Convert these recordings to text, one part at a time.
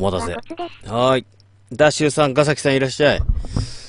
待たせ。はーい。ダッシュさん、ガサキさんいらっしゃい。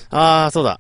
あー、そうだ。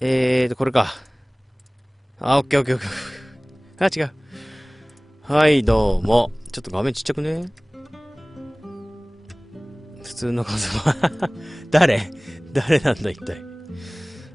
えーと、これか。あー、オッケーオッケーオッケー。あ、違う。はい、どうも。ちょっと画面ちっちゃくね普通の画像は 誰？誰なんだ、一体。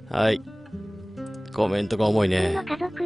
はい。コメントが重いねの。家族、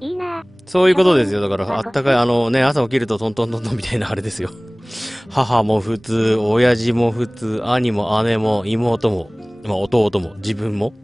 いいなぁ。そういうことですよ。だから、あったかい、あのね、朝起きるとトントントントンみたいなあれですよ。母も普通、親父も普通、兄も姉も妹も、まあ弟も自分も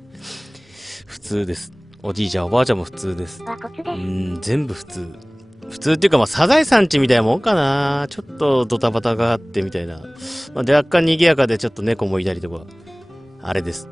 普通です。おじいちゃんおばあちゃんも普通です。うーん、全部普通。普通っていうか、まあ、サザエさんちみたいなもんかな。ちょっとドタバタがあってみたいな。まあ、若干賑やかでちょっと猫もいたりとか。あれです。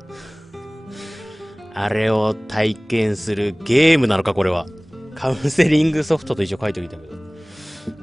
あれを体験するゲームなのか、これは。カウンセリングソフトと一応書いておいたけど。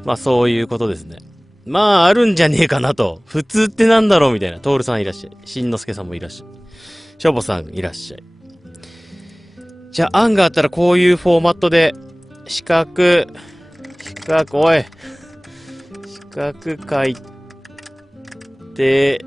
まあ、そういうことですね。まあ、あるんじゃねえかなと。普通ってなんだろうみたいな。トールさんいらっしゃい。しんのすけさんもいらっしゃい。しょぼさんいらっしゃい。じゃあ、案があったらこういうフォーマットで、四角、四角、おい。四角書いて、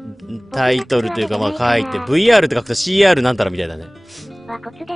タイトルというか、まあ書いて、VR って書くと CR なんたらみたいだね。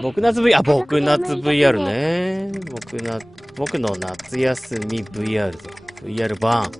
僕夏 V、あ、僕夏 VR ね。僕な、僕の夏休み VR と。VR 版。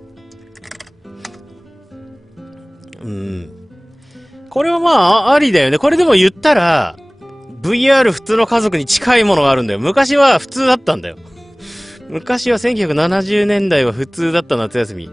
うん。これはまあ、ありだよね。これでも言ったら、VR 普通の家族に近いものがあるんだよ。昔は普通だったんだよ。昔は1970年代は普通だった夏休み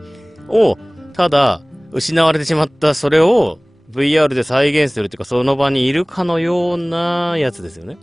を、ただ、失われてしまったそれを VR で再現するっていうか、その場にいるかのようなやつですよね。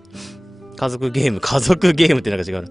家族ゲーム、家族ゲームってなんか違うな。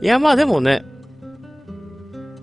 いや、まあでもね、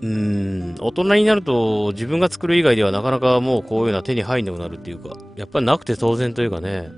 うん、大人になると自分が作る以外ではなかなかもうこういうのは手に入んなくなるっていうか、やっぱりなくて当然というかね。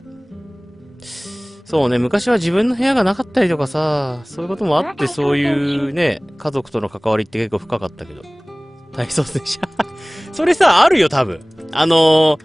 そうね、昔は自分の部屋がなかったりとかさ、そういうこともあってそういうね、家族との関わりって結構深かったけど。体操選手 それさ、あるよ多分。あのー、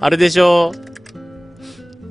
あれでしょ？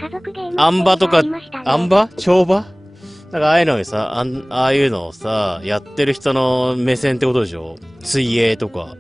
家族ゲームあん馬とかあん馬跳馬？なんかああいうのにさ、あんああいうのをさ、やってる人の目線ってことでしょ？水泳とか。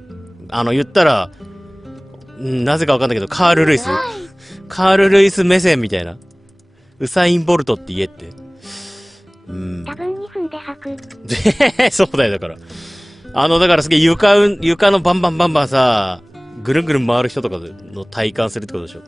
あの、言ったら、んなぜかわかんないけど、カール・ルイスわカール・ルイス目線みたいな。ウサイン・ボルトって言えって。うん。多。分2分で吐く。で、そうだよ、だから。あの、だからすげえ床う、床のバンバンバンバンさ、ぐるんぐるん回る人とかの体感するってことでしょ。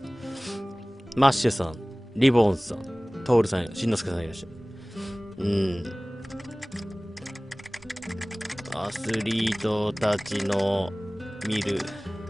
マッシュさん、リボンさん、トールさん、しんのすけさんいらっしゃる。うん。アスリートたちの見る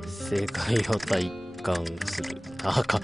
世界を体感する。あか、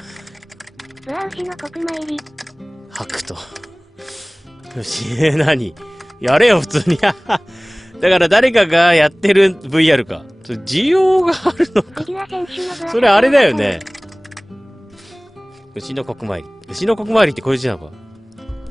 うわ、牛の国参り。吐くと。牛、何？やれよ、普通に。だから誰かがやってる VR か。それ需要があるのか。それあれだよね。。牛の国参り。牛の国参りってこういう字なのか。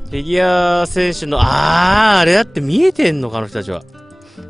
フィギュア選手の、あー、あれだって見えてんのか、あの人たちは。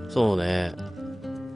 そうね。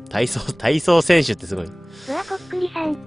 体操、体操選手ってすごい。うわ、こっくりさん。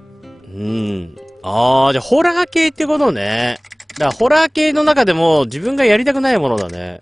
うん。あー、じゃあホラー系ってことね。だからホラー系の中でも自分がやりたくないものだね。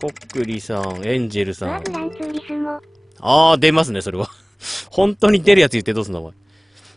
コックリさん、エンジェルうさん。わグランツーリスモ。あー、出ますね、それは。本当に出るやつ言ってどうすんの、お前。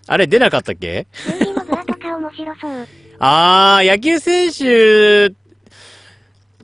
あれ、出なかったっけ？数字もブアとか面白そう。あー、野球選手、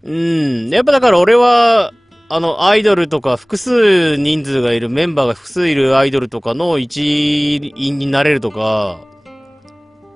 うん、やっぱだから俺は、あの、アイドルとか、複数人数がいる、メンバーが複数いるアイドルとかの一員になれるとか、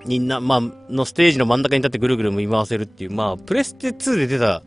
みんな、まあ、のステージの真ん中に立ってぐるぐる見回せるっていう、まあ、プレステ2で出た、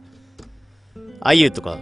あゆとか、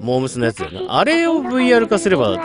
モームスのやつだよな。あれを VR 化すればっ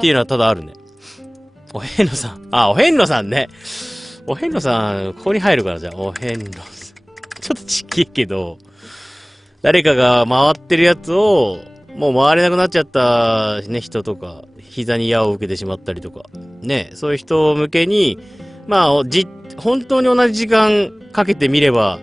ていうのはただあるね。お遍路さん。あ、お遍路さんね。お遍路さん、ここに入るからじゃあ、お遍路さん。ちょっとちっきいけど、誰かが回ってるやつを、もう回れなくなっちゃった、ね、人とか、膝に矢を受けてしまったりとか、ね、そういう人向けに、まあ、じ、本当に同じ時間かけてみれば、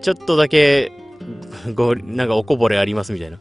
ちょっとだけ、ご、なんかおこぼれありますみたいな。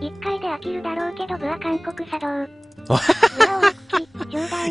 一回で飽きるだろうけど、ブア韓国茶道。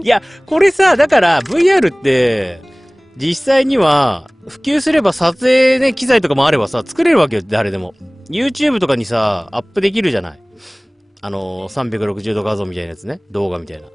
いや、これさ、だから VR って、実際には、普及すれば撮影ね、機材とかもあればさ、作れるわけよ、誰でも。YouTube とかにさ、アップできるじゃない。あのー、360度画像みたいなやつね。動画みたいな。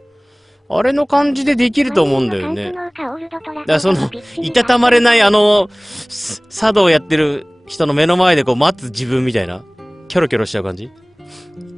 あれの感じでできると思うんだよね。だからその、いたたまれないあの、す茶道やってる人の目の前でこう待つ自分みたいな、キョロキョロしちゃう感じ？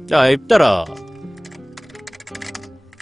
だから言ったら、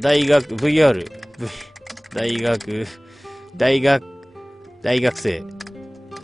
大学、VR、v、大学、大学、大学生、大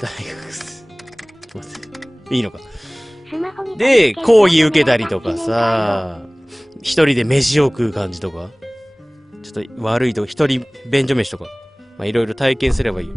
学生、いいのか。で、講義受けたりとかさ、一人で飯を食う感じとか、ちょっと悪いとこ、一人便所飯とか、まあいろいろ体験すればいいよ。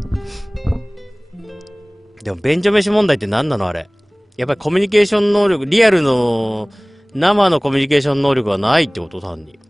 でも、便所飯問題って何なのあれ？やっぱりコミュニケーション能力、リアルの、生のコミュニケーション能力がないってこと単に。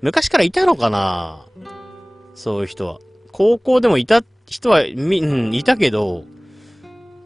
昔からいたのかな？そういう人は。高校でもいた人は、み、うん、いたけど、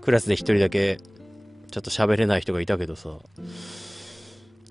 クラスで一人だけ、ちょっと喋れない人がいたけどさ。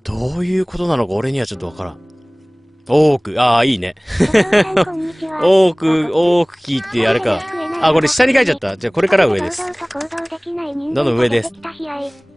どういうことなのか俺にはちょっとわからん。多く、ああ、いいね。多く、多く聞いて、あれか。あ、これ下に書いちゃった。じゃあこれからは上です。どんどん上です？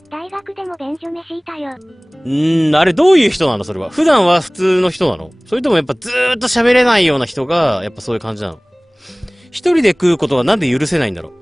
大学でも便所飯いたよ。うーん、あれどういう人なの？それは。普段は普通の人なの？それともやっぱずーっと喋れないような人が、やっぱそういう感じなの？一人で食うことはなんで許せないんだろ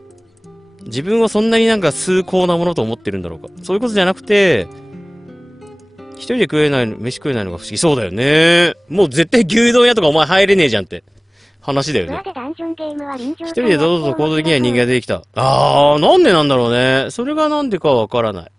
う？自分をそんなになんか崇高なものと思ってるんだろうか？そういうことじゃなくて、一人で食えないの、飯食えないのが不思議。そうだよね。もう絶対牛丼屋とかお前入れねえじゃんって。話だよね。一人で堂々と行動できない人間が出てきた。あー、なんでなんだろうね。それがなんでかはわからない。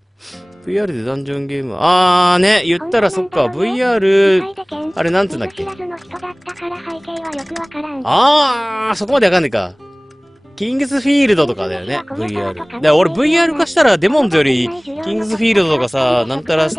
VR でダンジョンゲーム。あーね、言ったらそっか、VR、あれなんつうんだっけ。あー、そこまでわかんねえか。キングスフィールドとかだよね、VR。だから俺 VR 化したらデモンズより、キングスフィールドとかさ、なんたら、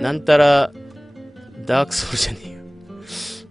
なんたら、ダークソウルじゃねえよ。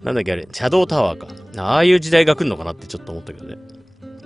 なんだっけあれ、シャドウタワーか。ああいう時代が来るのかなってちょっと思ったけどね。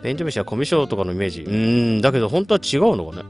ベンチ飯はコミュ障とかのイメージ。うーん、だけど本当は違うのかね。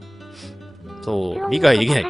そう、理解できない。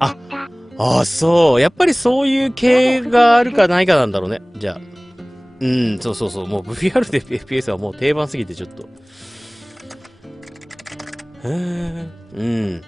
あ、ああ、そう。やっぱりそういう系があるかないかなんだろうね。じゃあ。うん、そうそうそう。もう VR で FPS はもう定番すぎてちょっと。へーうん。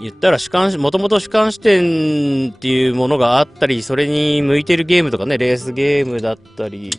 言ったら主観、もともと主観視点っていうものがあったり、それに向いてるゲームとかね、レースゲームだったり、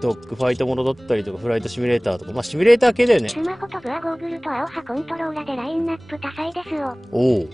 ドッグファイトものだったりとか、フライトシミュレーターとか、まあシミュレーター系だよね。スマホとブアゴーグルと青葉コントローラでラインナップ多彩ですよ。おう。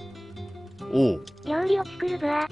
おう。料理を作るブア。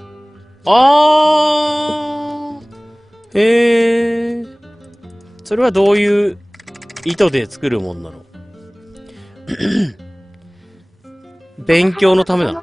あー。へー。それはどういう意図で作るもんなの？勉強のためなの？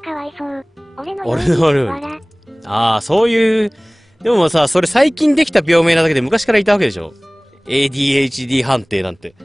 俺の料理。ああ、そういう、でもさ、それ最近できた病名なだけで昔からいたわけでしょ ?ADHD 判定なんて。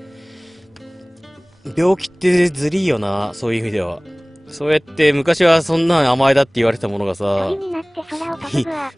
病気ってずりーよな、そういう意味では。そうやって昔はそんな甘えだって言われたものがさ、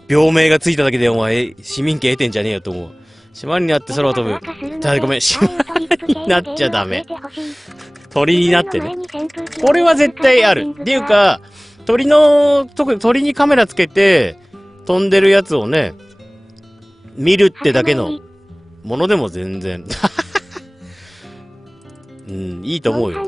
病名がついただけでお前、市民権得てんじゃねえよと思う。島になって空を飛ぶ。ただごめん、島になっちゃダメ。鳥になってね。これは絶対ある。っていうか、鳥の、特に鳥にカメラつけて、飛んでるやつをね、見るってだけのものでも全然。うん、いいと思うよ。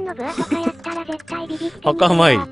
墓参り。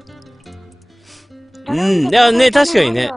うん、いやね、確かにね。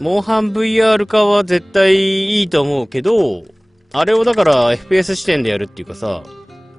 モンハン VR 化は絶対いいと思うけど、あれをだから FPS 視点でやるっていうかさ、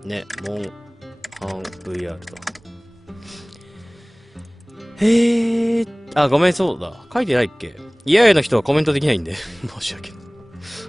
ね、もう、VR と。へえ、あ、ごめん、そうだ。書いてないっけ？嫌いの人はコメントできないんで 申し訳ない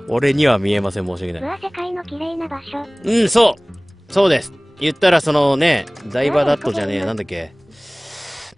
俺には見えません、申し訳ない。うわ、世界の綺麗な場所。うん、そうそうです言ったら、そのね、ダイバーダットじゃねえ、なんだっけ？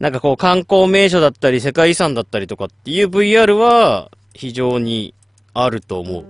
なんかこう、観光名所だったり、世界遺産だったりとかっていう VR は、非常にあると思う。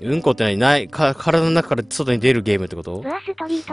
うんこって何ないか、体の中から外に出るゲームってこと？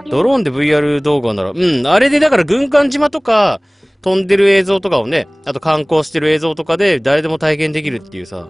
ドローンで VR 動画なら、うん、あれでだから軍艦島とか飛んでる映像とかをね、あと観光してる映像とかで誰でも体験できるっていうさ、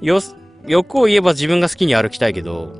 よ、欲を言えば自分が好きに歩きたいけど、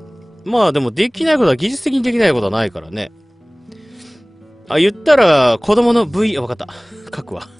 まあでもできないことは技術的にできないことはないからね。あ、言ったら、子供の V、わかった。書くわ。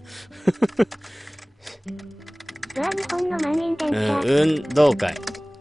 うん、運動会。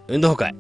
運動会。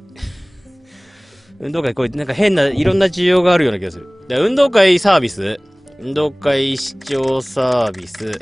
運動会、これなんか変な、いろんな需要があるような気がする。で運動会サービス？運動会視聴サービス？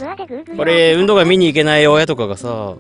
これ、運動会見に行けない親とかがさ、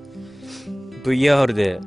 VR で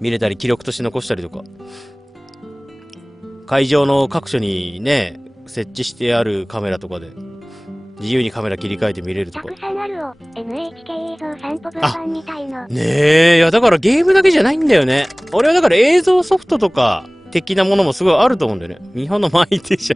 見れたり記録として残したりとか会場の各所にね設置してあるカメラとかで自由にカメラ切り替えて見れるとかたくさんあるを NHK 映像散歩ブー版みたいの。ねえいやだからゲームだけじゃないんだよね俺はだから映像ソフトとか的なものもすごいあると思うんだよね。日本の満員電車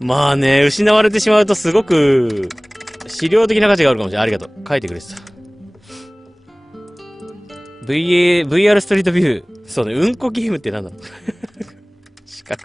まあね失われてしまうとすごく資料的な価値があるかもしれない。ありがとう。書いてくれてた。VA VR ストリートビューそうねうんこゲームってなんだ？ろう四角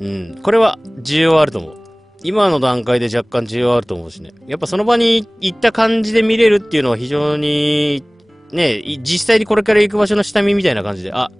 うんこれは需要あると思う。今の段階で若干需要あると思うしね。やっぱその場に行った感じで見れるっていうのは非常に、ね、実際にこれから行く場所の下見みたいな感じで、あ、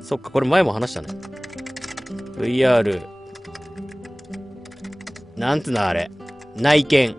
そっか、これ前も話したね。VR。なんつうのあれ。内見。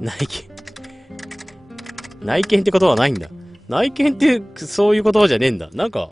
内見。内見って言葉はないんだ。内見ってそういう言葉じゃねえんだ。なんか、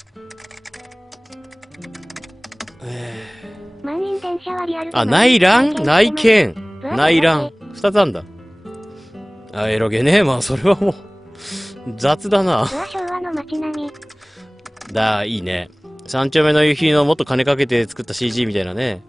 満員電車はリアルであ、内覧？内見。内覧。二つあんだ。あ、エロゲね。まあ、それはもう、雑だな。昭和の街並み。だ、いいね。三丁目の夕日のもっと金かけて作った CG みたいなね。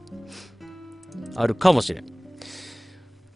あるかもしれん。だか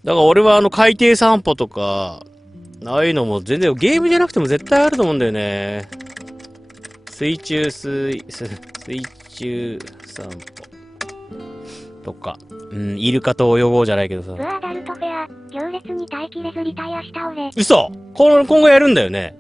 ら俺はあの海底散歩とか、ああいうのも全然ゲームじゃなくても絶対あると思うんだよね。水中水、水中散歩。とか。うん、イルカと泳ごうじゃないけどさブ。ワアダルトフェア。行列に耐えきれずリタイアした俺。嘘この今後やるんだよね。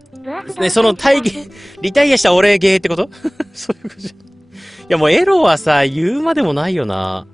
ね、その体験、リタイアした俺ゲーってこと？そういうことじゃ。いやもうエロはさ、言うまでもないよな。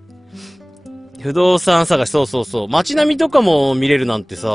不動産探し、そうそうそう。街並みとかも見れるなんてさ。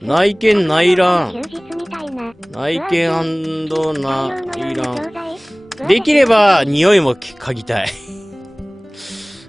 内見内覧、休日みたいな。内見内覧。覧できれば、匂いも嗅ぎたい。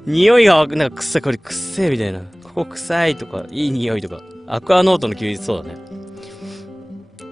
匂いが、なんか臭い、これくっせえみたいな。ここ臭いとか、いい匂いとか。アクアノートの休日そうだね。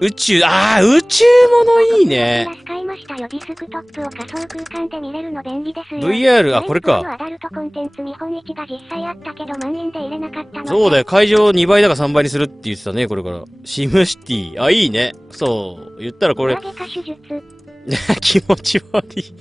宇宙、ああ、宇宙ものいいね。買いましたよ。ディスクトップを仮想空間で見れるの便利ですよ。VR あこれかアダルトコンテンツ見本市が実際あったけど満員で入れなかった。そうだよ、会場2倍だか3倍にするって言ってたね、これから。シムシティ。あ、いいね。そう。言ったらこれ。気持ち悪い。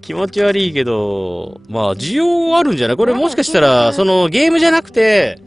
気持ち悪いけど、まあ、需要あるんじゃない？これもしかしたら、その、ゲームじゃなくて、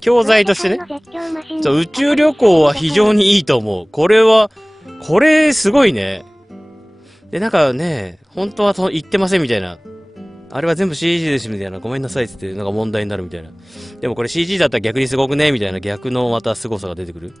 教材としてね。そう、宇宙旅行は非常にいいと思う。これは、これ、すごいね。で、なんかね、本当はと言ってませんみたいな。あれは全部 CG ですみたいな。ごめんなさいっつって、なんか問題になるみたいな。でもこれ CG だったら逆にすごくねみたいな逆のまた凄さが出てくる。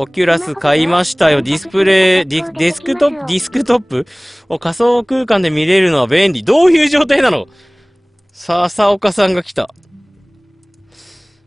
オキュラス買いましたよ。ディスプレイ、ディデスクトップ、ディスクトップを仮想空間で見れるのは便利。どういう状態なの？笹岡さんが来た。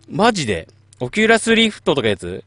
マジで？オキュラスリフトとかやつ？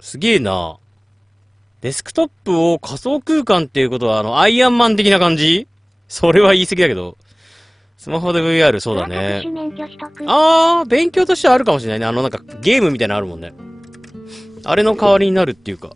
すげえな。デスクトップを仮想空間っていうことは、あの、アイアンマン的な感じ？それは言い過ぎだけど。スマホで VR、そうだね。あー、勉強としてはあるかもしれないね。あの、なんか、ゲームみたいなのあるもんね。あれの代わりになるっていうか、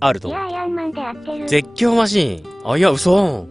あると思う。いや、アイアンマンで合ってる。絶叫マシーン。あ、いや、嘘。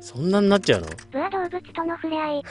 そんなになっちゃうの？ブア動物との触れ合い。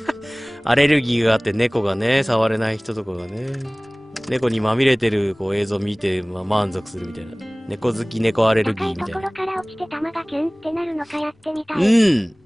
アレルギーがあって猫がね、触れない人とかがね、猫にまみれてるこう映像見て、まあ、満足するみたいな。猫好き猫アレルギーみたいな。ところから落ちて玉がキュンってなるのかやってみたい。うん。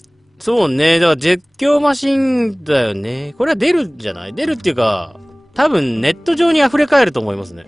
そうね。だから絶叫マシンだよね。これは出るんじゃない？出るっていうか、多分ネット上に溢れ返ると思いますね。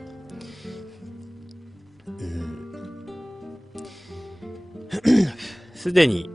すでに、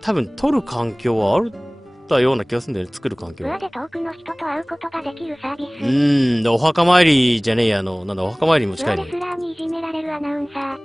多分撮る環境はあったような気がするんだよね。作る環境は。で遠くの人と会うことができるサービうス。ーん。でお墓参りじゃねえや、あの、なんだ、お墓参りもブ近いね。アレスラーにいじめられるアナウンサー。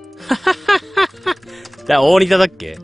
だ大仁田だっけ？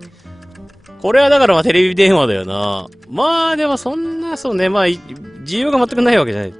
これはだからまあテレビ電話だよな。まあでもそんな、そうね、まあ、い需要が全くないわけじゃない。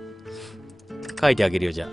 書いてあげるよ、じゃあ。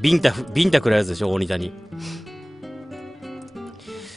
ビンタ、ビンタくらいやつでしょ、大仁田に。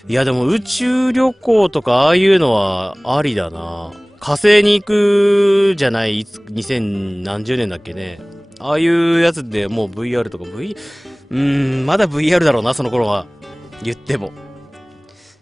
いやでも宇宙旅行とかああいうのはありだな。火星に行くじゃない、いつ2000何十年だっけね。ああいうやつでもう VR とか V、うーん、まだ VR だろうな、その頃は。言っても。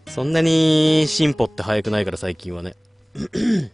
そんなに進歩って早くないから最近はね。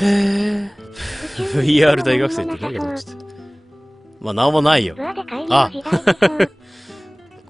へえ。VR 大学生って何がどっちって。まあ、なんもないよ。ブ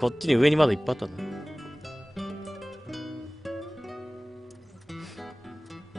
こっちに上にまだいっぱいあったんだ。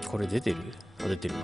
これ出てる？あ、出てるわ。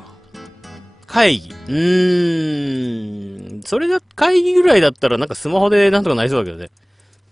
会議。うーん。それが会議ぐらいだったらなんかスマホでなんとかなりそうだけどね。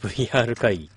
VR 会議。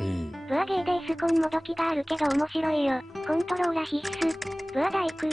うん。ブアゲーでースコンもどきがあるけど面白いよ。コントローラ必須。ブア大工。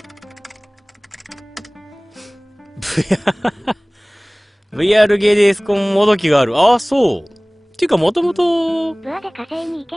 VR ゲーでエスコンもどきがある。ああ、そう。っていうか、もともと、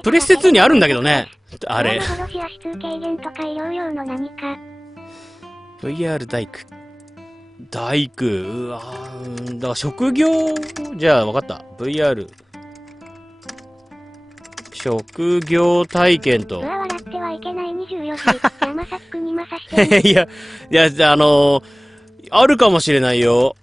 プレステ2にあるんだけどね。あれ。ブアの殺しや指数軽減とか医療用の何か。VR 大工。大工。うわーだから職業、じゃあ分かった。VR。職業体験と笑ってはいけない24時。山サックにまさしてる。いや、いや、じゃあ、あのあるかもしれないよ。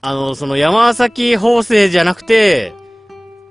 あの、その山崎法政じゃなくて、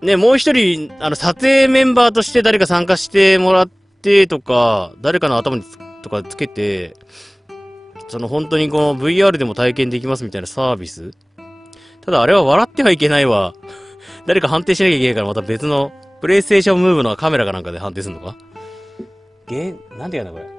ね、もう一人、あの、撮影メンバーとして誰か参加してもらってとか、誰かの頭につとかつけて、その本当にこの VR でも体験できますみたいなサービスただあれは笑ってはいけないわ。誰か判定しなきゃいけないからまた別の、プレイステーションムーブのカメラかなんかで判定するのか？げなんて言うんだこれ？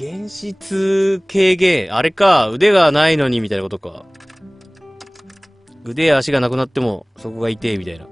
原質軽減。あれか、腕がないのにみたいなことか。腕や足がなくなっても、そこが痛いみたいな。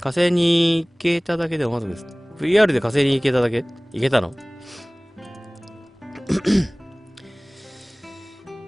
火星に行けただけでも満足です。VR で火星に行けただけ？行けたの？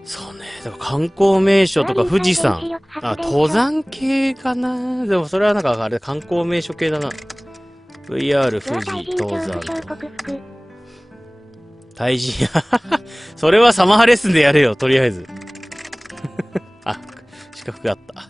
そうね。だから観光名所とか富士山。あ、登山系かな？でもそれはなんかあれ、観光名所系だな。VR、富士、登山。対人、それはサマーレッスンでやれよ、とりあえず。あ、資格があった。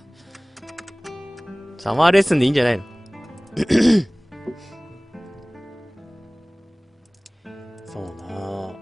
サマーレッスンでいいんじゃないの？そうな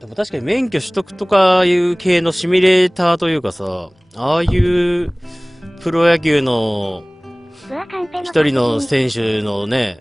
でも確かに免許取得とかいう系のシミュレーターというかさ、ああいうプロ野球の一人の選手のね、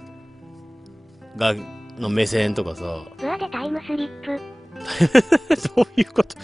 が、の目線とかさ、ブアでタイムスリップ。そういうこと。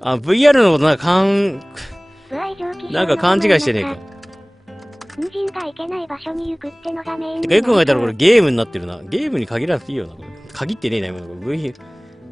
あ、VR のことなんかかん、ブア異常気象なんか勘違いしてねえか。人参が行けない場所に行くってのがメインてかよく考えたらこれゲームになってるな。ゲームに限らなくていいよな、これ。限ってねえな、今のこれ V、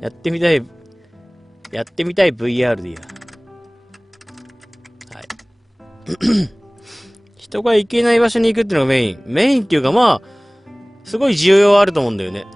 やってみたい、やってみたい VR でいいや。はい。人が行けない場所に行くっていうのがメイン。メインっていうかまあ、すごい需要あると思うんだよね。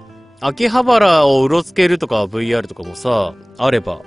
秋葉原をうろつけるとか VR とかもさ、あれば、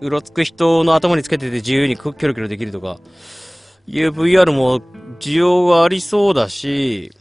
うろつく人の頭につけてて自由にキョロキョロできるとか、いう VR も需要がありそうだし、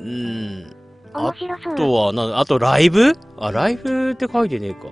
うん。あとは、な、あとライブ？あ、ライブって書いてねえか。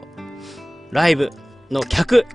ライブの客。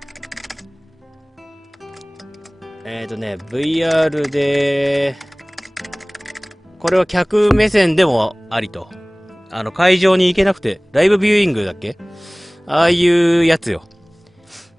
えっ、ー、とね、VR で、これは客目線でもありと。あの、会場に行けなくて、ライブビューイングだっけ？ああいうやつよ。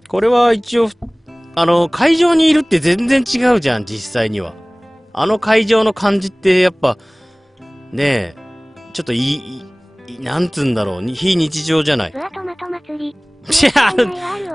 これは一応、あの、会場にいるって全然違うじゃん、実際には。あの会場の感じって、やっぱ、ねえ、ちょっといい、なんつうんだろう、に非日常じゃない。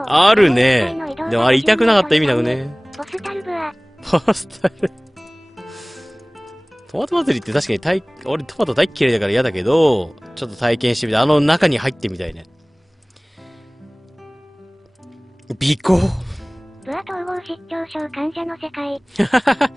あるね。でもあれ痛くなかった意味なくね。ポスタルブア。パスタル。トマト祭りって確かに大、俺トマト大っ嫌いだから嫌だけど、ちょっと体験してみて、あの中に入ってみたいね。尾行ブア統合失調症患者の世界。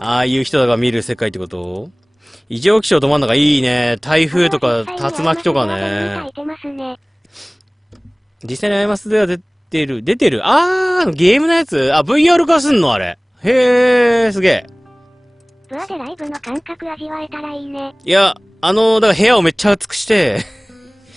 ああいう人が見る世界ってこと？異常気象ど真ん中いいね。台風とか竜巻とかね。実際にアイマスでは出てる。出てるあー、ゲームのやつあ、VR 化すんのあれ。へー、すげえ。ブアでライブの感覚味わえたらいいね。いや、あの、だから部屋をめっちゃ厚くして、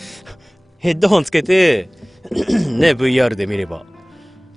ヘッドホンつけて、ね、VR で見れば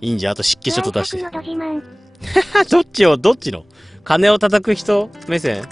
いいんじゃん。あと湿気ちょっと出して どっちを、どっちの？金を叩く人？目線？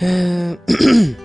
へー。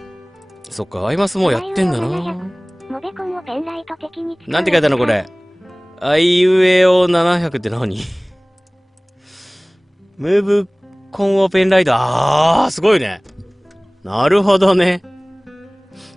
そっか、アイマスもうやってんだな。モベコンをペンライト的になんて書いてあるのこれ？あいうえお700って何？ムーブコンをペンライト、あー、すごいね。なるほどね。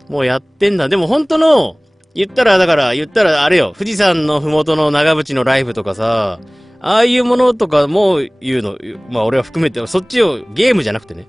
もうやってんだ。でも本当の、言ったら、だから、言ったら、あれよ、富士山のふもとの長渕のライブとかさ、ああいうものとかも言うの、まあ俺は含めて、そっちをゲームじゃなくてね、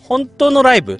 本当のライブ。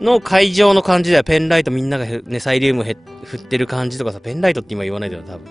の会場の感じではペンライトみんながへね、サイリウムへ振ってる感じとかさ、ペンライトって今言わないだよ、多分。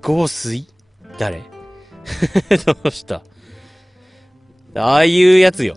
ゴースイ？誰？どうした？ああいうやつよ。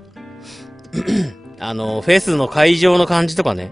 あの、フェスの会場の感じとかね。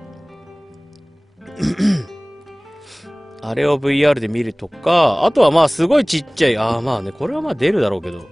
あれを VR で見るとか、あとはまあすごいちっちゃい、ああまあね、これはまあ出るだろうけど。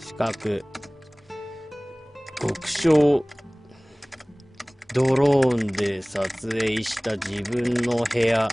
四角。極小ドローンで撮影した自分の部屋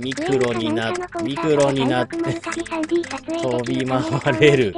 ミクロにな、ミクロになって、飛び回れる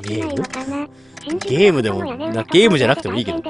ゲーム？でもなゲームじゃなくてもいいけど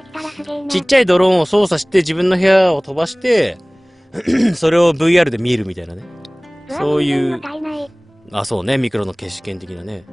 ちっちゃいドローンを操作して自分の部屋を飛ばして、それを VR で見るみたいなね。そういう、あ、そうね、ミクロの消し剣的なね。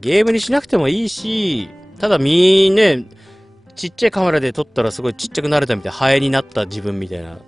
ゲームにしなくてもいいし、ただみーね、ちっちゃいカメラで撮ったらすごいちっちゃくなれたみたいな、ハエになった自分みたいな。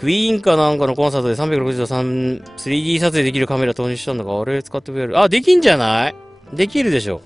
クイーンかなんかのコンサートで360度 3D 撮影できるカメラ投入したんだが、あれ使って VR。あ、できんじゃない？できるでしょ。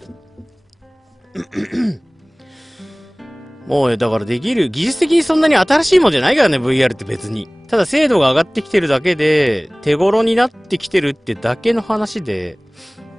もう、だからできる。技術的にそんなに新しいもんじゃないからね、VR って別に。ただ精度が上がってきてるだけで、手頃になってきてるってだけの話で、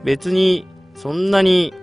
別にそんなに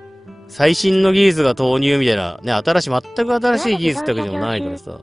最新の技術が投入みたいな、ね、新しい、全く新しい技術ってわけでもないからさ。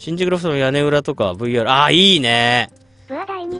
新宿ロフトの屋根裏とか VR、ああ、いいね。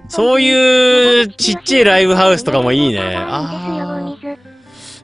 そういうちっちゃいライブハウスとかもいいね。ああ、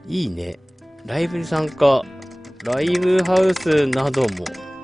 いいね。ライブに参加、ライブハウスなども、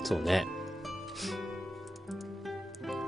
そうね。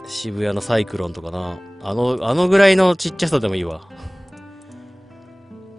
渋谷のサイクロンとかな。あの、あのぐらいのちっちゃさでもいいわ。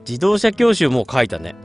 自動車教習もう書いたね。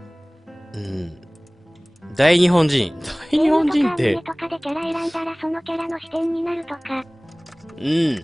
うん。大日本人。大日本人って、とかでキャラ選んだらそのキャラの視点になるとか。うん。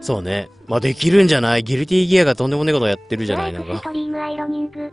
そうね。まあ、できるんじゃない？ギルティギアがとんでもねえことやってるじゃない？なんか。エクストリームアイロニング。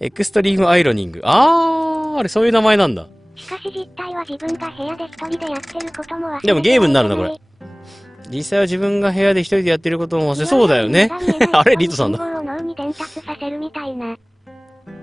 エクストリームアイロニング。あー、あれそういう名前なんだ。しかし実態は自分が部屋で一人でやってることも忘れてでもゲームになるなこれ実際は自分が部屋で一人でやってることも忘れ、そうだよね。あれリトさんだ。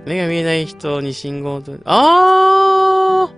目が見えない人に信号と、あー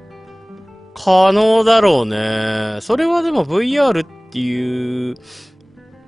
可能だろうね。それはでも VR っていう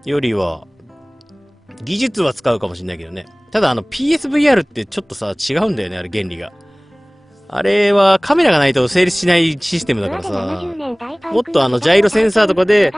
よりは、技術は使うかもしれないけどね。ただあの PSVR ってちょっとさ、違うんだよね、あれ原理が。あれはカメラがないと成立しないシステムだからさ、もっとあのジャイロセンサーとかで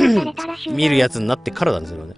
見るやつになってからなんですよね。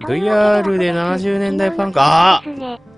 VR で70年代パンク、あー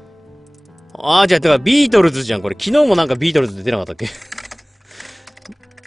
ああ、じゃあ、だからビートルズじゃん、これ。昨日もなんかビートルズ出てなかったっけ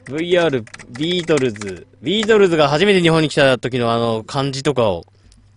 ?VR、ビートルズ。ビートルズが初めて日本に来た時のあの、感じとかを、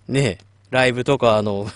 ね、ライブとか、あの、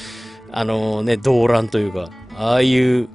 あのね、動乱というか、ああいう、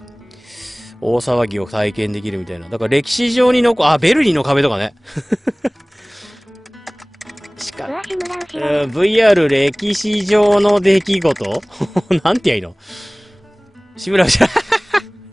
大騒ぎを体験できるみたいな。だから歴史上に残、あ、ベルリンの壁とかね。しか、うん VR 歴史上の出来事？なんて言えばいいの？志村さん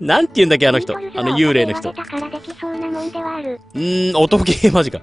なんて言うんだっけ、あの人。あの幽霊の人。うーん、音ゲーマジか。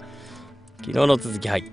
昨日の続き、はい。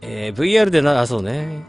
えー、VR でな、あ、そうね。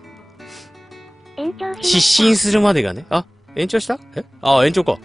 失神するまでがね。あ、延長した？え？あ、延長か。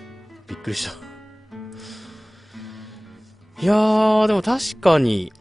びっくりした。いやー、でも確かに、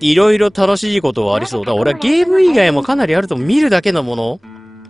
いろいろ楽しいことはありそうだ。俺はゲーム以外もかなりあると思う見るだけのもの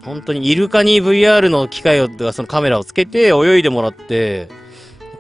本当にイルカに VR の機械を、そのカメラをつけて泳いでもらって、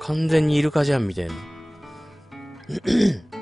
完全にイルカじゃんみたいな。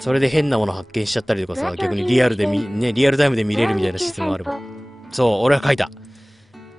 それで変なもの発見しちゃったりとかさ、逆にリアルで見、ね、リアルタイムで見れるみたいなシステムがあれば。そう、俺は書いた。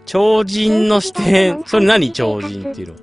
超人の視点。それ何？超人っていうの。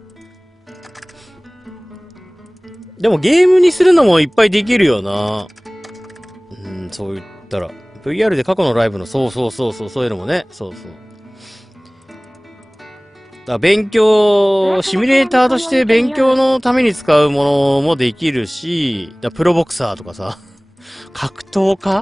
でもゲームにするのもいっぱいできるよな。うん、そう言ったら。VR で過去のライブの、そうそうそうそう、そういうのもね、そうそう。だ勉強、シミュレーターとして勉強のために使うものもできるし、だプロボクサーとかさ、格闘家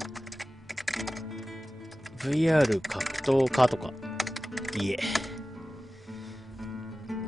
？VR 格闘家とか。いえ。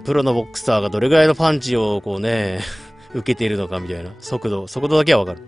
プロのボクサーがどれぐらいのパンチをこうね、受けているのかみたいな。速度、速度だけはわかる。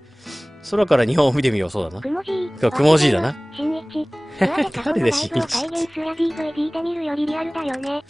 空から日本を見てみよう、そうだな。くもじくもじいだな。新一。誰で新一再現すら DVD で見るよりリアルだよね。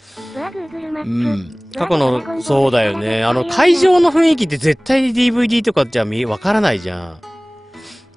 う。ん。過去の、そうだよね。あの、会場の雰囲気って絶対に DVD とかじゃ見、わからないじゃん。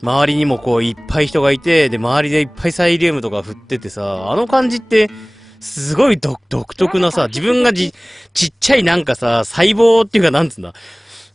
周りにもこう、いっぱい人がいて、で、周りでいっぱいサイリウムとか振っててさ、あの感じって、すごい独独特なさ、自分がじ、ちっちゃいなんかさ、細胞っていうかなんつうんだ？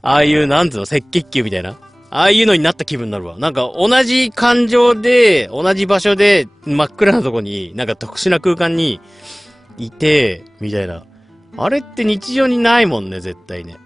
ああいう、なんつうの、赤血球みたいな？ああいうのになった気分になるわ。なんか同じ感情で、同じ場所で、真っ暗なとこに、なんか特殊な空間にいて、みたいな。あれって日常にないもんね、絶対ね。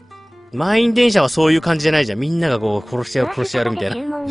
満員電車はそういう感じじゃないじゃん。みんながこう、殺してやる、殺してやるみたいな。な。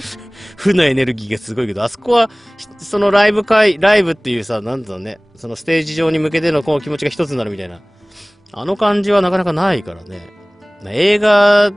負のエネルギーがすごいけど、あそこは、ひそのライブ会、ライブっていうさ、なんだろうね、そのステージ上に向けてのこの気持ちが一つになるみたいな。あの感じはなかなかないからね。まあ映画、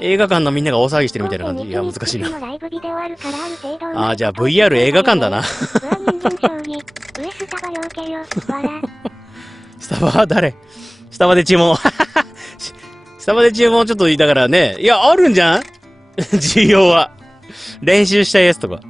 映画館のみんなが大騒ぎしてるみたいな感じ？いや、難しいな。ああじゃあ VR 映画館だな。スタバよけよ。わら。スタバ誰？スタバで注文。スタバで注文ちょっと、だからね、いや、あるんじゃん？需要は。練習したいやつとか。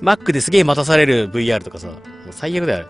マックですげえ待たされる VR とかさ。もう最悪だよ。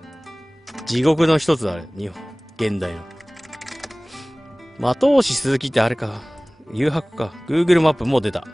地獄の一つだ、あれ。日本、現代の。的押し鈴木ってあれか。誘白か。Google マップも出た。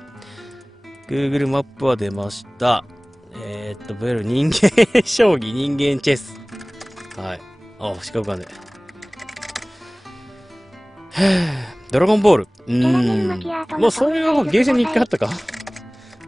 Google マップは出ました。えー、っと、ベル、人間将棋、人間チェス。はい。あ、四角がね。ドラゴンボール。うーん。もうそれはもうゲーセンに一回あったか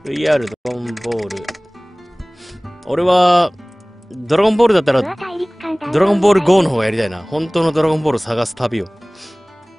?VR ドラゴンボール。俺は、ドラゴンボールだったら、ドラゴンボール GO の方がやりたいな。本当のドラゴンボールを探す旅を。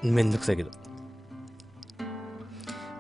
めんどくさいけど。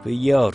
VR。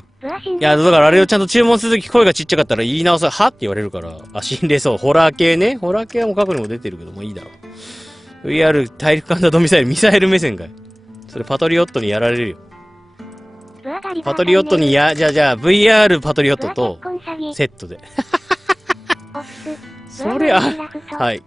いや、だからあれをちゃんと注文するとき声がちっちゃかったら言い直さ、はって言われるから。あ、心霊そう。ホラー系ね。ホラー系はもう過去にも出てるけど、もういいだろう。VR 大陸間弾道ミサイル、ミサイル目線かい。それパトリオットにやられるよ。パトリオットにや、じゃあじゃあ VR パトリオットとセットで。それ、あ、ははい。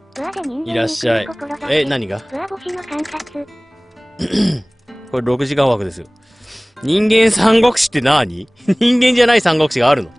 いらっしゃいえ、何が？うわ星の観察これ6時間枠ですよ。人間三国志って何？人間じゃない三国志があるの？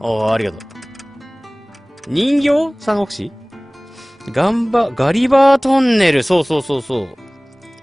ああ、ありがとう。人形？三国志？ガンバ、ガリバートンネル。そうそうそうそう。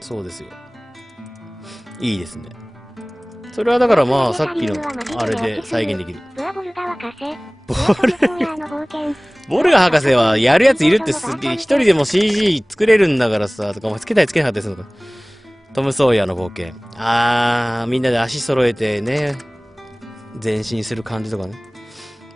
そうですよ。いいですね。それはだからまあ、さっきの、あれで再現できる。ボルボルガ博士はやるやついるってすげえ、一人でも CG 作れるんだからさ、とか、お前つけたりつけなかったりするのか。トム・ソーヤの冒険。あー、みんなで足揃えてね、前進する感じとかね。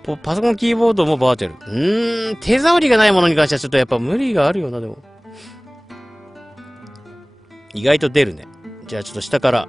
ポパソコンキーボードもバーチャル。うーん、手触りがないものに関してはちょっとやっぱ無理があるよな、でも。意外と出るね。じゃあちょっと下から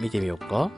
見てみようか。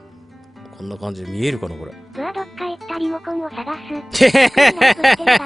こんな感じで見えるかな、これ。うわどっか行ったリモコンを探すう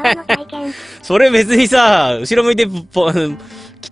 わの体験それ別にさ、後ろ向いて、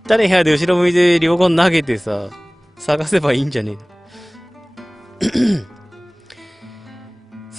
ぽ、汚い部屋で後ろ向いてリモコン投げてさ、探せばいいんじゃねえ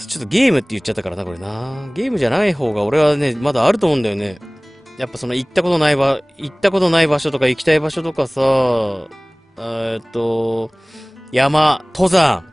ちょっとゲームって言っちゃったからな、これな。ゲームじゃない方が俺はね、まだあると思うんだよね。やっぱその行ったことない場、行ったことない場所とか行きたい場所とかさ、えっと、山、登山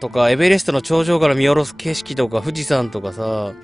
とか、エベレストの頂上から見下ろす景色とか、富士山とかさ、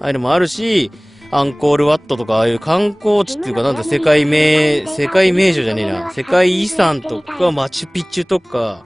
ああいうのもあるし、アンコールワットとか、ああいう観光地っていうか、なんだ、世界名、世界名所じゃねえな。世界遺産とか、マチュピチュとか、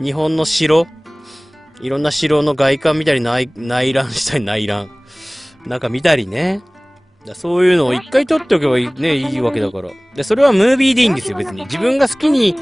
日本の城、いろんな城の外観見たり、内内覧したり、内覧。なんか見たりね。そういうのを一回撮っておけばいいね、いいわけだから。で、それはムービーでいいんですよ、別に。自分が好きに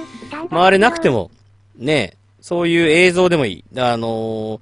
回れなくても、ね、そういう映像でもいい。あのー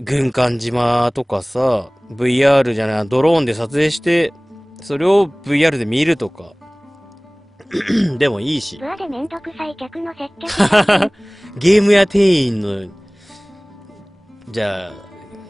軍艦島とかさ、VR じゃない、ドローンで撮影して、それを VR で見るとか、でもいいしう。わでめんどくさい客の接客ゲームや店員の、じゃあ、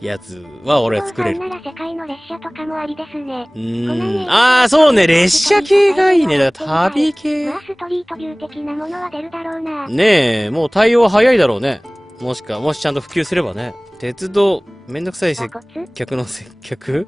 やつは俺は作れる。なら世界の列車とかもありですねうーん。ああ、そうね、列車系がいいね。だから旅う系。わストリートビュー的なものは出るだろうなねえ、もう対応早いだろうね。もしか、もしちゃんと普及すればね。鉄道、めんどくさい接客の接客？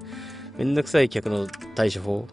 めんどくさい客の対処法？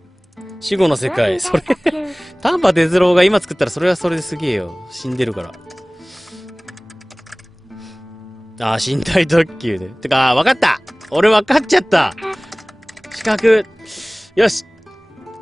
死後の世界。それ、れ。丹波哲郎が今作ったらそれはそれですげえよ。死んでるから。あー、身体特急ね。てか、わかった俺わかっちゃった資格。よし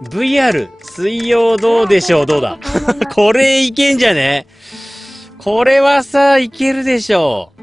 !VR、水曜どうでしょう？どうだ？これいけんじゃね？これはさ、いけるでしょう。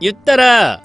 言ったら、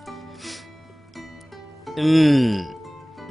うーん。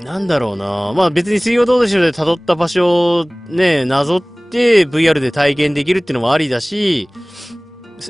なんだろうな。まあ別に水曜どうでしょうで辿った場所をね、なぞって VR で体験できるっていうのもありだし、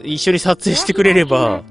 一緒に撮影してくれれば、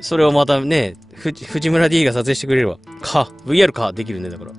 それをまたね、藤村 D が撮影してくれれば、か、VR か、できるね、だから。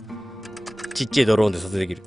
ちっちゃいドローンで撮影できる。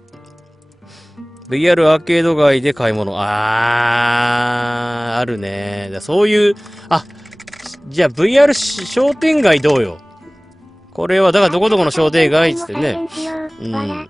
VR アーケード街で買い物。あー、あるね。だそういう、あ、じゃあ VR し商店街どうよ？これは、だからどこどこの商店街？っつってね。うん。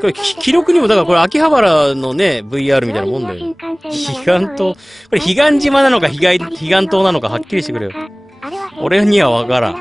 これ、き記録にも、だからこれ秋葉原のね、VR みたいなもんだよね。彼岸島、これ彼岸島なのか彼岸彼岸島なのかはっきりしてくれよ。俺にはわからん。ん。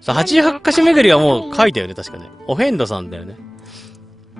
さ、88箇所巡りはもう書いたよね、確かね。お遍路さんだよね。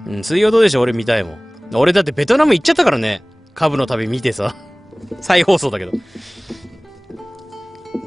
うん、水曜どうでしょう？俺見たいもん。俺だってベトナム行っちゃったからね。株の旅見てさ。再放送だけど。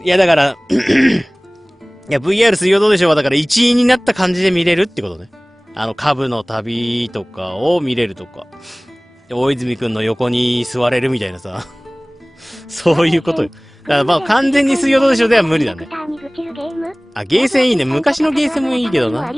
いや、だから、いや、VR 水曜どうでしょうは、だから一員になった感じで見れるってことね。あの、株の旅とかを見れるとか。大泉くんの横に座れるみたいなさ。そういうことよ。だからまあ完全に水曜どうでしょうでは無理だね。あ、ゲーセンいいね。昔のゲーセンもいいけどな。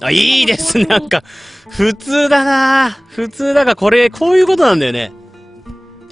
あ、いいですね。なんか、普通だな普通だが、これ、こういうことなんだよね。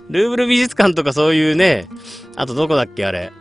ルーブル美術館とかそういうね、あとどこだっけ、あれ。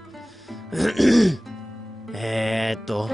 えーっと、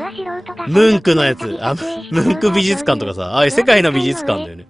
ムンクのやつ。あ、ムンク美術館とかさ、あ、世界の美術館だよね。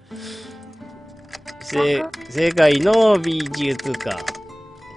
せ、世界の美術館。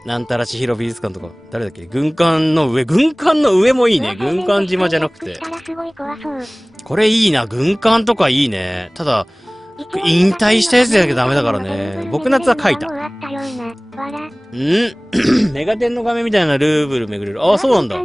なんたら千尋美術館とか、誰だっけ？軍艦の上、軍艦の上もいいね。軍艦島じゃなくて。これいいな。軍艦とかいいね。ただ、引退したやつじゃなきゃダメだからね。僕夏は書いた。ん メガテンの画面みたいなルーブル巡れる。ああ、そうなんだ。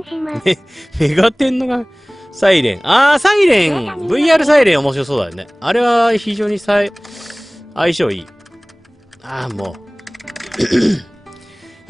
メ メガテンの画面。サイレン。ああ、サイレン !VR サイレン面白そうだよね。あれは非常にさい相性いい。ああ、も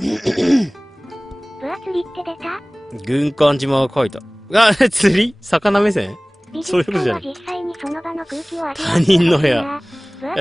ブア釣りって出た？う。軍艦島が書いた。あ、釣り？魚目線？そういうことじゃない実際にその場の空気を他人の部屋？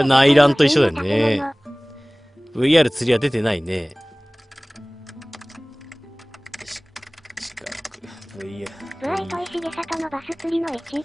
内覧と一緒だよね VR 釣りは出てないね。し、四角。VR。ブアのバス釣りの位置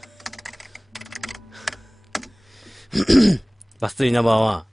バス釣りナンバーワン。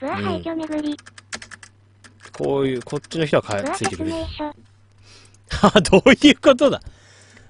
ブア廃墟巡りこういう、こっちの人はかついてくれる。説明書あ、どういうことだ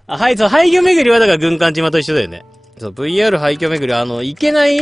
あ、はい、そう、廃墟巡りはだから軍艦島と一緒だよね。そう、VR 廃墟巡り、あの、行けない、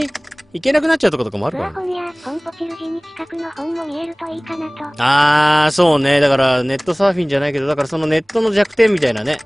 行けなくなっちゃうとことかもあるからね。本や本ポチル時に近くの本も見えるといいかなとあー、そうね。だから、ネットサーフィンじゃないけど、だからそのネットの弱点みたいなね。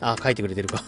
あ、書いてくれてるか。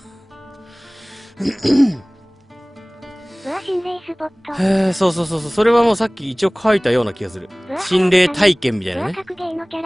心霊スポットへー、そうそうそうそう。それはもうさっき一応書いたような気がする。心霊体験みたいなね。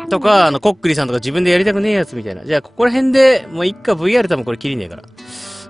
とか、あの、コックリさんとか自分でやりたくねえやつみたいな。じゃあ、ここら辺で、もう一回 VR 多分これ切りねえから。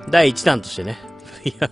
第1弾としてね。いや、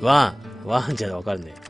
ワン、ワンじゃわかんねえ。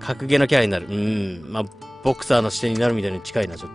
格ゲーのキャラになる。うん。まあ、ボクサーの視点になるみたいに近いな、ちょっ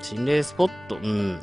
と。心霊スポットうん。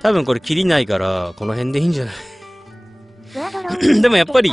多分これ切りないから、この辺でいいんじゃない？でもやっぱり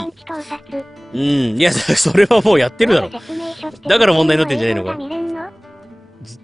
うん。いや、それはもうやってるだろ。だから問題になってんじゃねえのか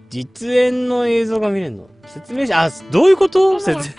実演の映像が見れるの？説明し、あ、どういうこと？説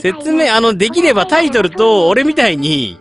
説明、あの、できればタイトルと、俺みたいに、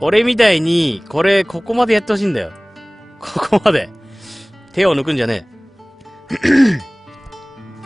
俺みたいに、これ、ここまでやってほしいんだよ。ここまで。手を抜くんじゃね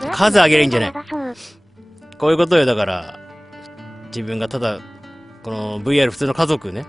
ブア 数上げりゃいいんじゃない。こういうことよ、だから、自分がただ、この VR 普通の家族ね。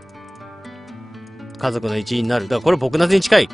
家族の一員になる。だからこれ僕なぜに近い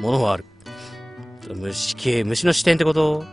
ものはある。虫系、虫の視点ってこと？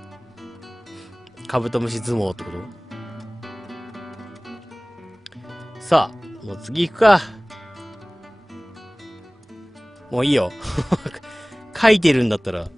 カブトムシ相撲ってこと？さあ、もう次行くか。もういいよ。書いてるんだったら、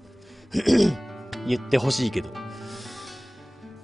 言ってほしいけど。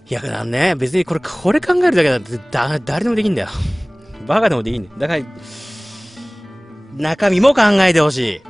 いや、だね、別にこれ、これ考えるだけだって、だ、誰でもできんだよ。バカでもできんねだから、中身も考えてほし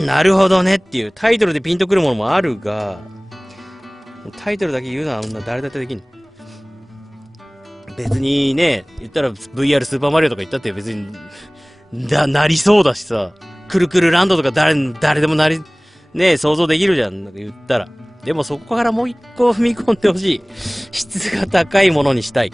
い。なるほどねっていう、タイトルでピンとくるものもあるが、タイトルだけ言うのは女誰だってできんの。別にね、言ったら VR スーパーマリオとか言ったって別に、だ、なりそうだしさ、くるくるランドとか誰、誰でもなり、ね想像できるじゃん、なんか言ったら。でもそこからもう一個踏み込んでほしい。質が高いものにしたい。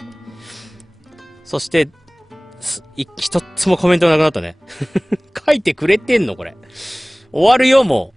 そして、一つもコメントなくなったね。書いてくれてんのこれ。終わるよ、も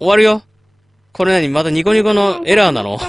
う。終わるよ。これ何またニコニコのエラーなの？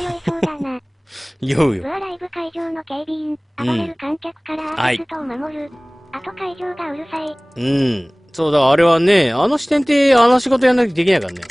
酔うよライブ会場の警備員、暴れる観客からアーティストを守る。あと会場がうるさい。うん。そうだ、あれはね、あの視点ってあの仕事やんなきゃできないからね。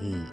うん。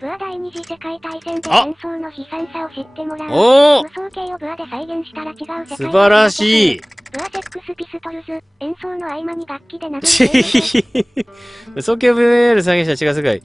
ブア第二次世界大戦であ戦争の悲惨さを知ってもらう。おー無双系をブアで再現したら違う世界素晴らしい。ブアセックスピストルズ、演奏の合間に楽器で殴ちるゲームで。即興 VR 再現した違う世界。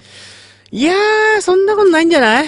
いやー、そんなことないんじゃない？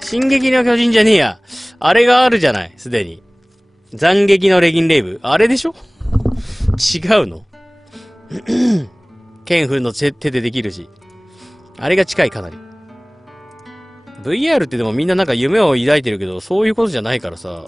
進撃の巨人じゃねえや。あれがあるじゃない、すでに。斬撃のレギンレイブ？あれでしょ？違うの？ケンフンの手手でできるし。あれが近いかなり。VR ってでもみんななんか夢を抱いてるけど、そういうことじゃないからさ。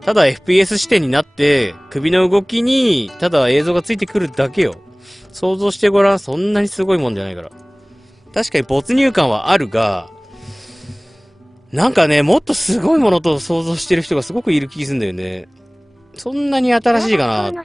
ただ FPS 視点になって、首の動きに、ただ映像がついてくるだけよ。想像してごらん。そんなにすごいもんじゃないから。確かに没入感はあるが、なんかね、もっとすごいものと想像してる人がすごくいる気がするんだよね。そんなに新しいかな。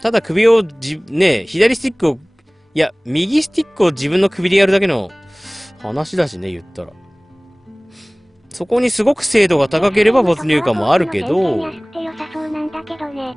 ただ首をじ、ね、左スティックを、いや、右スティックを自分の首でやるだけの話だしね、言ったら。そこにすごく精度が高ければ没入感もあるけど。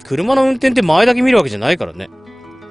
車の運転って前だけ見るわけじゃないからね。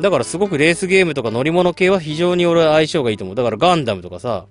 だからすごくレースゲームとか乗り物系は非常に俺は相性がいいと思う。だからガンダムとかさ、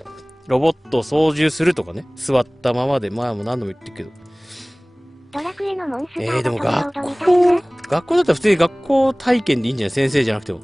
ロボットを操縦するとかね、座ったままで、前も何度も言ってるけど。えー、でも学校、学校だったら普通に学校体験でいいんじゃない？先生じゃなくても。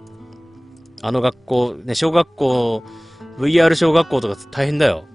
あの学校、ね、小学校、VR 小学校とか大変だよ。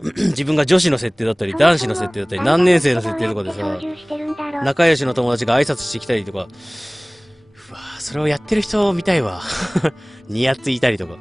自分が女子の設定だったり、男子の設定だったり、何年生の設定とかでさ、仲良しの友達が挨拶してきたりとか、うわぁそれをやってる人見たいわ。ニヤついたりとか。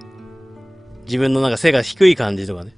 自分のなんか背が低い感じとかね。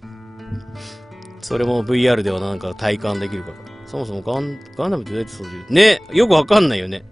それも VR ではなんか体感できるから。そもそもガン、ガンダムってどうやって操縦ねよくわかんないよね。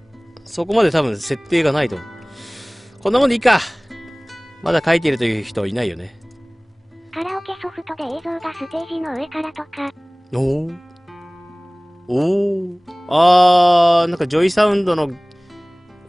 そこまで多分設定がないと思う。こんなもんでいいか。まだ書いてるという人いないよね。カラオケソフトで映像がステージの上からとか、おおあー、なんかジョイサウンドの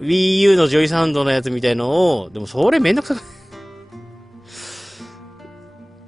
Wii U のジョイサウンドのやつみたいのを、でもそれめんどくさく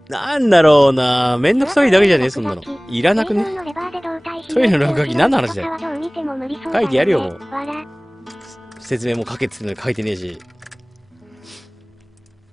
な んだろうな。めんどくさいだけじゃね？え、そんなの。いらなくね？トイレの落書き何の話だよ？よ書いてやるよもう。説明も書けってのに書いてねえし。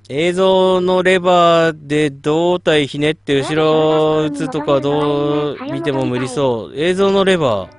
映像のレバーで胴体ひねって後ろ打つとかどう見ても無理そう。映像のレバー。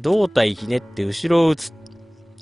胴体ひねって後ろ打つ。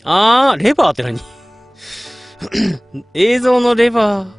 あー、レバーって何？映像のレバー。っ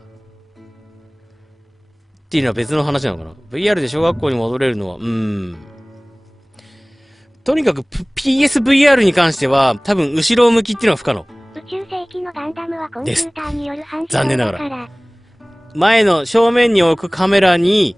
ていうのは別の話なのかな ?VR で小学校に戻れるのは、うーん。とにかく PSVR に関しては、多分後ろ向きっていうのは不可能。宇宙世紀のガンダムはコンピューターによる反射残念ながら前の正面に置くカメラに、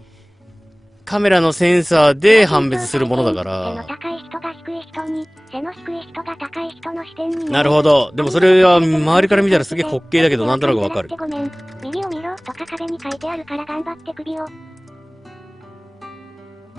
カメラのセンサーで判別するものだか背のら。高い人が低い人に、背の低い人が高い人の視点になるほど。でもそれは周りから見たらすげえ滑稽だけど、なんとなくわかる。ごめん。右を見ろとか壁に書いてあるから頑張って首を。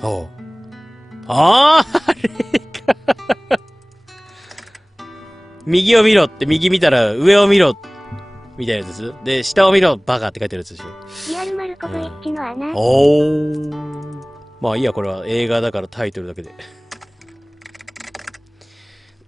ほう。あー、あれか。右を見ろって、右見たら上を見ろ。みたいなやつです。で、下を見ろ、バカって書いてあるやつでしょ。リアルマルコブイッチの穴。おー。まあいいや、これは映画だからタイトルだけで。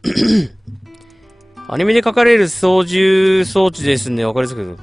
アニメで書かれる操縦装置ですね。わかりますけど。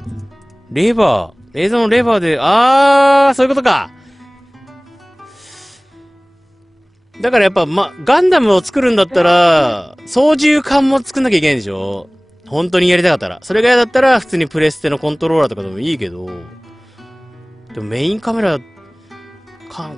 レバー。映像のレバーで、あー、そういうことか。だからやっぱ、ま、ガンダムを作るんだったら、操縦桿も作んなきゃいけないでしょ？本当にやりたかったら。それが嫌だったら、普通にプレステのコントローラーとかでもいいけど、でもメインカメラ、か、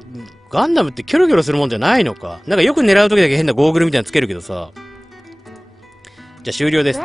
ガンダムってキョロキョロするもんじゃないのか？なんかよく狙う時だけ変なゴーグルみたいなのつけるけどさ。じゃあ終了です。